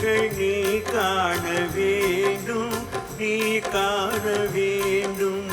காண வேண்டும். நீ காண வேண்டும்.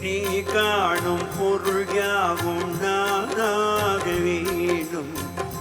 நீ காணும் பொருள் யாவும் நானாக வேண்டும்.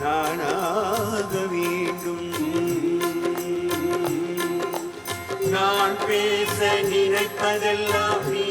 நானாக வேண்டும். நான் பேச நினைப்பதெல்லாம் நீ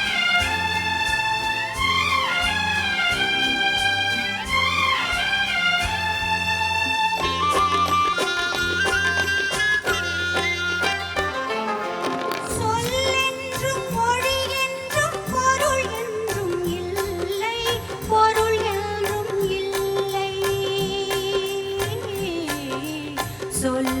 sol.